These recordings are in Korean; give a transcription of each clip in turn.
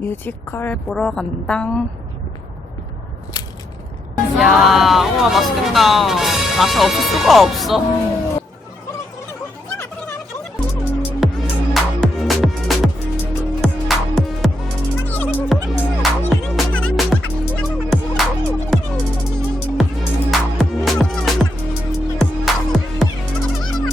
뮤지컬 보러 간당. 야, 우와 맛있겠다. 맛이 없을 수가 없어.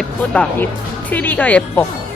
예쁘다. 이 트리가 예뻐.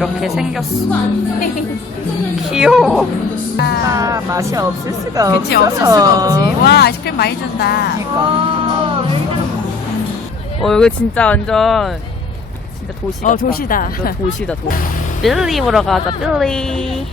이렇게 생겼어. 귀여워. 아, 맛이 없을 수가 없어. 그치, 없을 수가 없지. 와, 아이스크림 많이 준다. 어, 여기 진짜 완전 진짜 도시 같다. 어, 도시다. 도시다, 도시. 빌리 보러 가자, 빌리.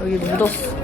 여기 묻었어.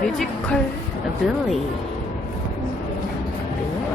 뮤지컬 빌리.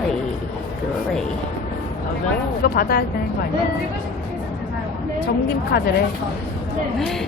빌리. 빌리. 이거 받아야 되는 거 아니야? 정림 카드래.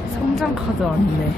성장 카드 왔네.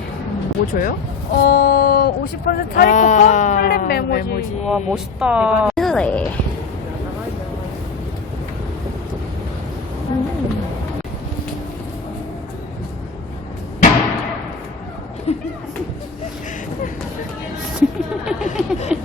뭐 줘요? 어, 50% 할인 쿠폰? 할인 메모지. 와, 멋있다. 빌리.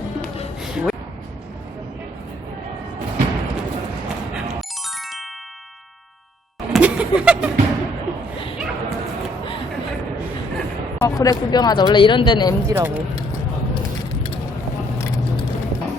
아 그래 구경하자 원래 이런 데는 MD라고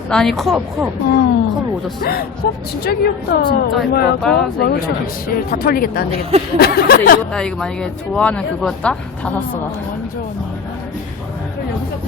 아니 컵컵 컵을 오졌어 컵 진짜 귀엽다. 진짜 예뻐 컵? 빨간색이랑 17,000원. 다 털리겠다, 안 되겠다. 근데 이거 나 이거 만약에 좋아하는 그거였다? 다 샀어 나 완전.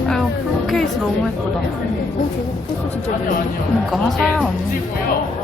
아유 프로 케이스 너무 예쁘다 어, 저거 포스 진짜 귀여워. 그러니까 하나 사야 언니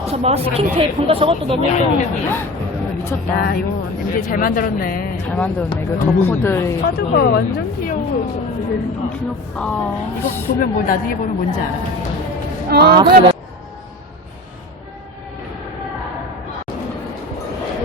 저 마스킹 테이프인가 저것도 너무 예뻐. 미쳤다. 야, 이거 MD 잘 만들었네. 잘 만들었네. 그 덕후들이. 카드가 완전 귀여워. 귀엽다. 이거 보면 뭐, 나중에 보면 뭔지 알아. 아 그래.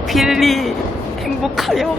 빌리 행복하렴